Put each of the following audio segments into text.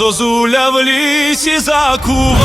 зозуля в лісі закувала,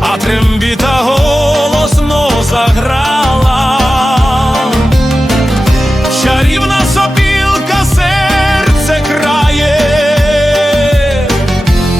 а трембіта голосно заграла. Чарівна сопілка серце крає,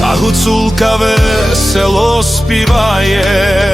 а гуцулка весело співає.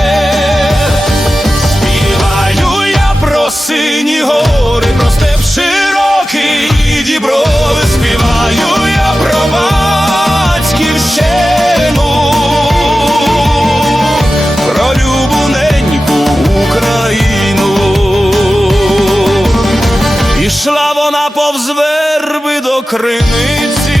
Вона повз верби до криниці,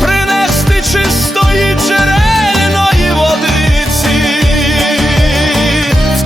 принести чистої джерельної водиці,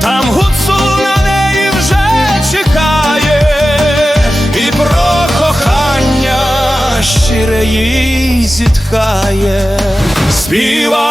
там гуцул на неї вже чекає, і про кохання щире їй зітхає. Співаю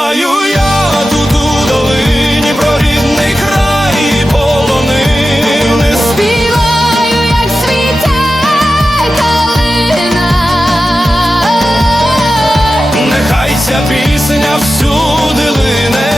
ця пісня всюди лине,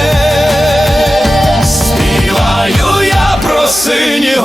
співаю я про сині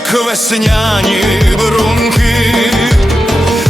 як весняні брунки,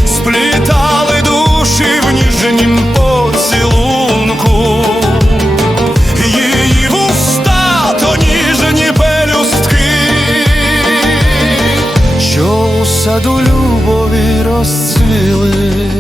сплітали душі в ніжнім поцілунку, її вуста то ніжні пелюстки, що у саду любові розцвіли.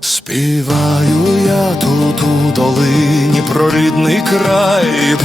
Співаю я тут у долині про рідний край і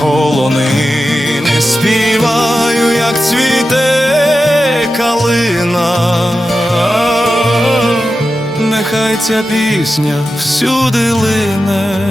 Співаю, як цвіте калина. Нехай ця пісня всюди лине.